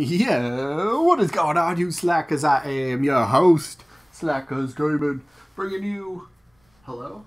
Yeah, what is going on, you slackers? I am your host, Slackerz Gaming, bringing you. Hello?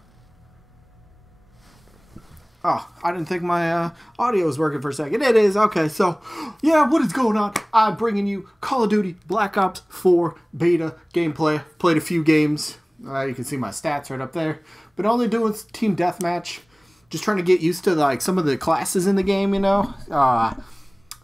Oh, I didn't think my uh, audio was working for a second. It is. Okay, so, yeah, what is going on? I'm bringing you Call of Duty Black Ops 4 beta gameplay. Played a few games. Uh, you can see my stats right up there. But only doing Team Deathmatch. Just trying to get used to, like, some of the classes in the game, you know? Uh,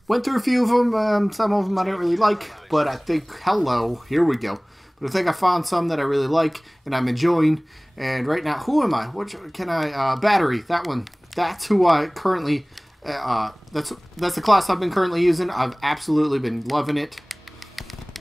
Went through a few of them. Um, some of them I didn't really like, but I think hello, here we go. But I think I found some that I really like and I'm enjoying. And right now, who am I? Which can I? Uh, battery. That one. That's who I currently. Uh, that's that's the class I've been currently using. I've absolutely been loving it.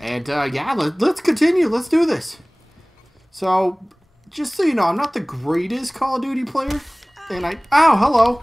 And uh, yeah, let, let's continue. Let's do this. So, just so you know, I'm not the greatest Call of Duty player. And I... Oh, hello.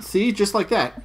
See, just like that.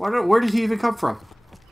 Where, where did he even come from?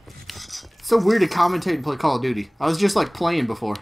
It's so weird to commentate and play Call of Duty. I was just like playing before.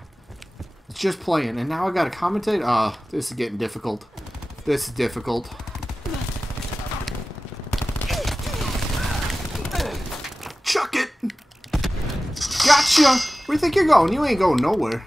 It's just playing, and now I gotta commentate? Ah, oh, this is getting difficult. This is difficult. Chuck it! Gotcha! Where do you think you're going? You ain't going nowhere.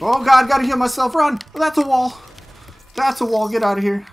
Oh god, gotta heal myself. Run! That's a wall. That's a wall. Get out of here.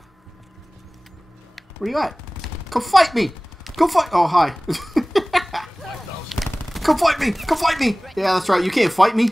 Where you at? Come fight me! Come fight! Oh, hi. Come fight me! Come fight me! Yeah, that's right. You can't fight me.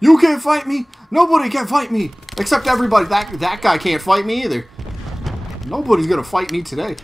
You can't fight me. Nobody can fight me. Except everybody. That, that guy can't fight me either. Nobody's gonna fight me today.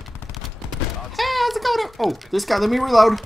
Hey, how's it going? Oh, this guy. Let me reload.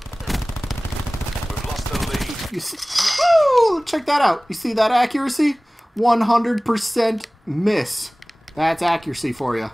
You see? Woo! Check that out. You see that accuracy? 100% miss. That's accuracy for you.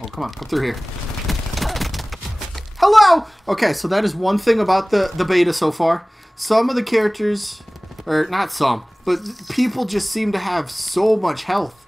Oh, come on. Come through here. Hello! Okay, so that is one thing about the, the beta so far. Some of the characters, or not some, but people just seem to have so much health.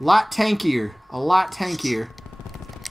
A lot tankier. A lot tankier.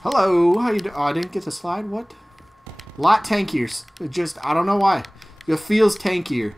Hello, how you do Oh, I didn't get the slide? What? A lot tankier. It just, I don't know why. It feels tankier.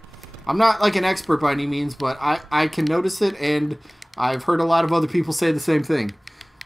I'm not like an expert by any means, but I, I can notice it, and I've heard a lot of other people say the same thing.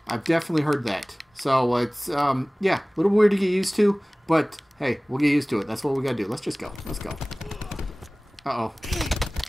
I've definitely heard that. So it's, um, yeah, a little weird to get used to, but hey, we'll get used to it. That's what we gotta do. Let's just go. Let's go. Uh-oh.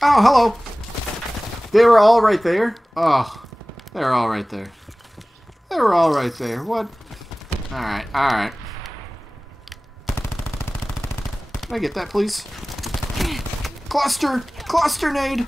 Oh, hello! They were all right there? Oh, they were all right there. They were all right there. What? Alright, alright. Can I get that, please? Cluster! Cluster nade!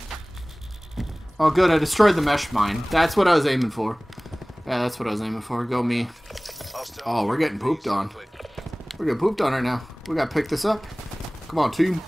Oh, good. I destroyed the mesh mine. That's what I was aiming for. Yeah, that's what I was aiming for. Go me. Oh, we're getting pooped on. We're getting pooped on right now. We gotta pick this up. Come on, team.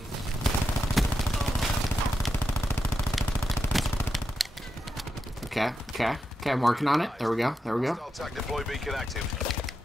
Okay, okay, okay, I'm working on it. There we go, there we go.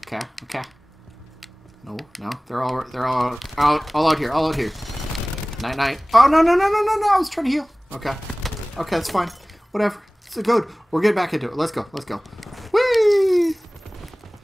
Okay, okay. No, no, they're all, they're all out, all out here, all out here. Night, night. Oh, no, no, no, no, no, no, I was trying to heal. Okay, okay, that's fine. Whatever. It's a good. We're getting back into it. Let's go, let's go.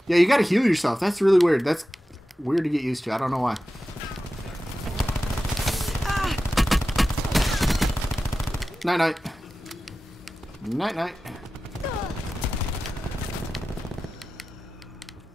Yeah, you gotta heal yourself. That's really weird. That's weird to get used to. I don't know why. Night night. Night night.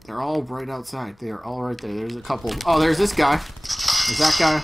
They're all right outside. They are all right there. There's a couple. Oh, there's this guy. There's that guy.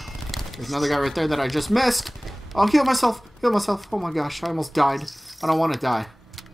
There's another guy right there that I just missed. I'll heal myself. Heal myself. Oh my gosh, I almost died. I don't want to die.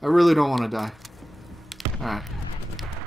I really don't want to die. Alright.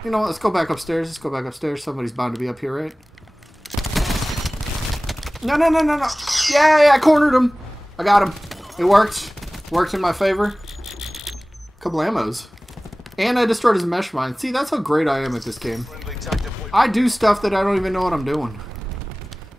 You know what? Let's go back upstairs. Let's go back upstairs. Somebody's bound to be up here, right? No, no, no, no, no. Yeah, yeah, I cornered him. I got him. It worked. Worked in my favor. Couple ammos. And I destroyed his mesh mine. See, that's how great I am at this game. I do stuff that I don't even know what I'm doing.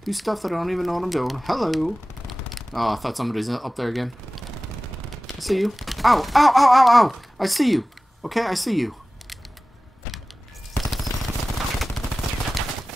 Do stuff that I don't even know what I'm doing. Hello. Oh, I thought somebody's up there again. I see you. Ow, ow, ow, ow, ow. I see you. Okay, I see you.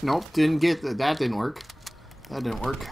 Nope, didn't get that. That didn't work. That didn't work.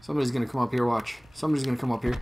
Somebody's gonna come up here. Watch. Somebody's gonna come up here.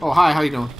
Oh, hi. How you doing?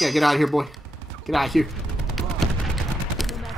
Yeah, get out of here, boy. Get out of here.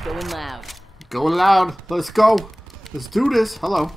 Going loud. Going loud. Let's go. Let's do this. Hello.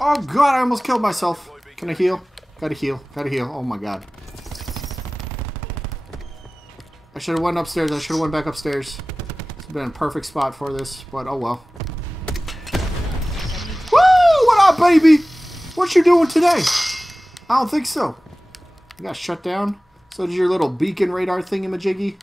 Oh god, I almost killed myself. Can I heal? Gotta heal. Gotta heal. Oh my god. I should have went upstairs. I should have went back upstairs. It's been a perfect spot for this, but oh well. Ah, baby! What you doing today? I don't think so. You got shut down? So did your little beacon radar thingamajiggy?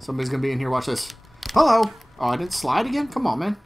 Somebody's gonna be in here. Watch this. Hello. Oh, I didn't slide again? Come on, man.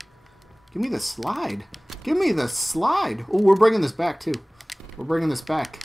Give me the slide. Give me the slide. Oh, we're bringing this back, too. We're bringing this back.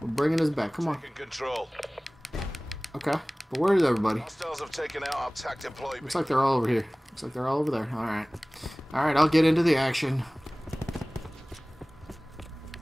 We're bringing this back. Come on. Control. Okay. But where is everybody? Have taken out our Looks like they're all over here. Looks like they're all over there. Alright. Alright, I'll get into the action.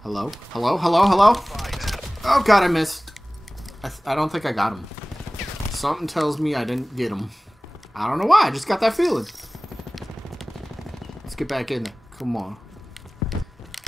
Hello? Hello? Hello? Hello? Oh, God, I missed. I, th I don't think I got him. Something tells me I didn't get him. I don't know why. I just got that feeling. Let's get back in there. Come on.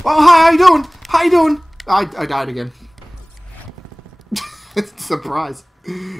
Oh, hi, how you doing? How you doing? I, I died again. Surprise.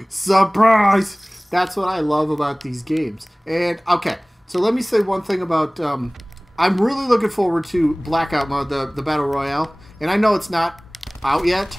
Surprise! That's what I love about these games. And, okay, so let me say one thing about, um, I'm really looking forward to Blackout mode, the, the Battle Royale. And I know it's not out yet.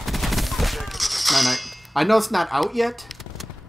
No, no, I know it's not out yet,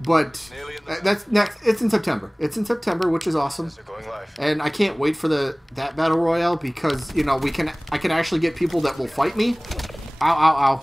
but Nearly in the- that's next. It's in September. It's in September, which is awesome. They're going live. And I can't wait for the that battle royale because you know we can I can actually get people that will fight me. Ow ow ow.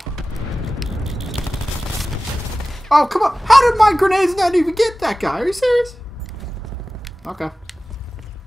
Oh come on! How did my grenades not even get that guy? Are you serious? Okay,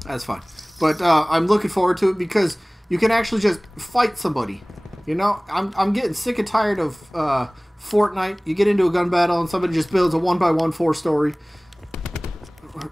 that's fine. But uh, I'm looking forward to it because you can actually just fight somebody. You know, I'm I'm getting sick and tired of uh, Fortnite. You get into a gun battle and somebody just builds a one by one four story.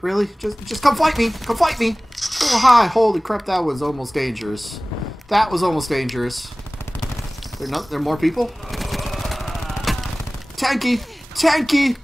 Really? Just just come fight me! Come fight me! Oh hi! Holy crap! That was almost dangerous. That was almost dangerous. There not there are more people? Tanky! Tanky!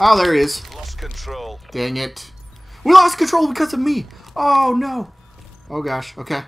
Oh, there he is. Lost control. Dang it. We lost control because of me. Oh no. Oh gosh. Okay.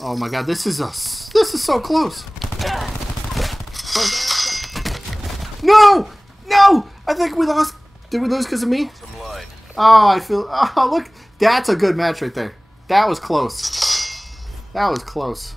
Oh my god. This is us. This is so close. No! No! I think we lost. Did we lose because of me? Some line. Oh, I feel. Oh, look. That's a good match right there. That was close. That was close.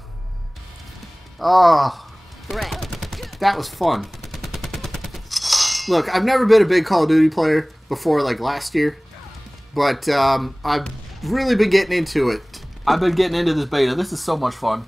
Oh, that was fun. Look, I've never been a big Call of Duty player before, like last year, but um, I've really been getting into it. I've been getting into this beta. This is so much fun.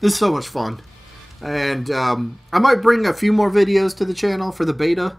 This is so much fun. And um, I might bring a few more videos to the channel for the beta.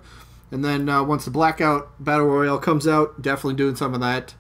And then uh, once the Blackout Battle Royale comes out, definitely doing some of that.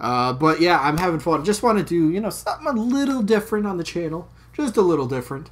Uh, but yeah, I'm having fun. Just want to do, you know, something a little different on the channel. Just a little different.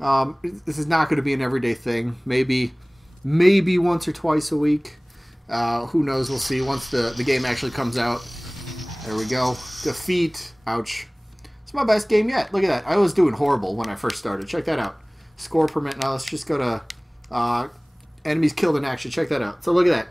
Um, this is not going to be an everyday thing. Maybe, maybe once or twice a week. Uh, who knows? We'll see once the, the game actually comes out. There we go. Defeat. Ouch. It's my best game yet. Look at that. I was doing horrible when I first started. Check that out. Score per minute. Now let's just go to uh, enemies killed in action. Check that out. So look at that.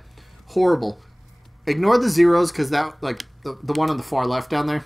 Horrible. Ignore the zeros because that, like, the, the one on the far left down there,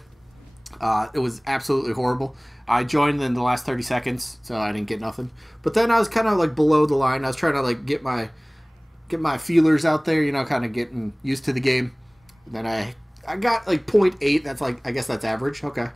uh, it was absolutely horrible. I joined in the last 30 seconds, so I didn't get nothing. But then I was kind of like below the line. I was trying to like get my get my feelers out there, you know, kind of getting used to the game. And Then I I got like 0.8. That's like I guess that's average. Okay.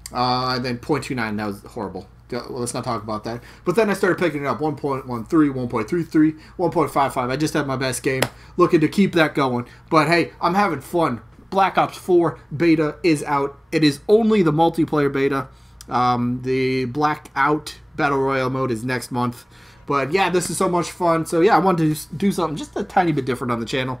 Uh, and then 0.29. That was horrible. Let's not talk about that. But then I started picking it up 1.13, 1.33, 1.55. I just had my best game. Looking to keep that going. But hey, I'm having fun. Black Ops 4 beta is out. It is only the multiplayer beta. Um, the Blackout Battle Royale mode is next month. But yeah, this is so much fun. So yeah, I wanted to do something just a tiny bit different on the channel,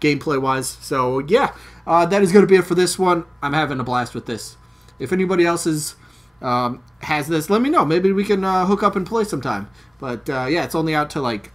gameplay wise. So yeah, uh, that is going to be it for this one. I'm having a blast with this. If anybody else is um, has this, let me know. Maybe we can uh, hook up and play sometime. But uh, yeah, it's only out to like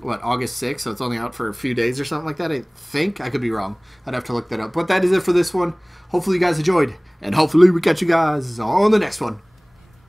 what August 6th, so it's only out for a few days or something like that. I think I could be wrong. I'd have to look that up. But that is it for this one. Hopefully you guys enjoyed, and hopefully we catch you guys on the next one.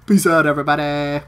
Peace out, everybody.